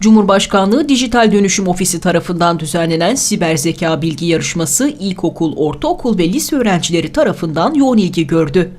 Cumhurbaşkanlığı Dijital Dönüşüm Ofisi tarafından düzenlenen Siber Zeka Bilgi Yarışması ilkokul, ortaokul ve lise öğrencileri tarafından yoğun ilgi gördü.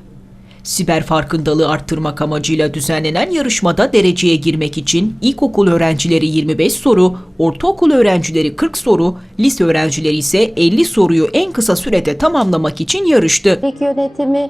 Siber farkındalığı arttırmak amacıyla düzenlenen yarışmada dereceye girmek için ilkokul öğrencileri 25 soru, ortaokul öğrencileri 40 soru, lise öğrencileri ise 50 soruyu en kısa sürede tamamlamak için yarıştı. Lig yönetimi,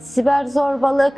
siber zorbalık,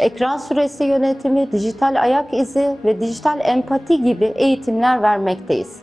ekran süresi yönetimi, dijital ayak izi ve dijital empati gibi eğitimler vermekteyiz.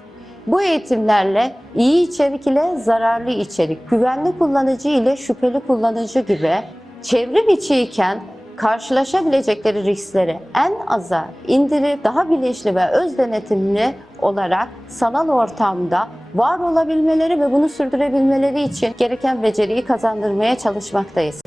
Bu eğitimlerle iyi içerik ile zararlı içerik, güvenli kullanıcı ile şüpheli kullanıcı gibi çevrim içiyken karşılaşabilecekleri riskleri en aza indirip daha bilinçli ve öz denetimli olarak sanal ortamda var olabilmeleri ve bunu sürdürebilmeleri için gereken beceriyi kazandırmaya çalışmaktayız.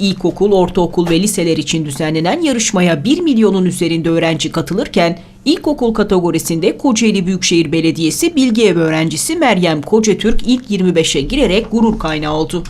İlkokul, ortaokul ve liseler için düzenlenen yarışmaya 1 milyonun üzerinde öğrenci katılırken ilkokul kategorisinde Kocaeli Büyükşehir Belediyesi Bilgi Evi öğrencisi Meryem Kocatürk ilk 25'e girerek gurur kaynağı oldu.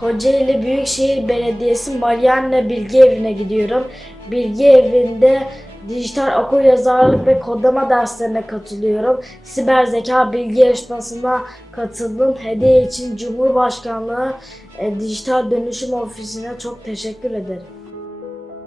Kocaeli Büyükşehir Belediyesi Marianna Bilgi Evi'ne gidiyorum. Bilgi Evi'nde dijital okuryazarlık ve kodlama derslerine katılıyorum. Siber zeka bilgi yarışmasına katıldım. Hediye için Cumhurbaşkanlığı e, Dijital Dönüşüm Ofisi'ne çok teşekkür ederim.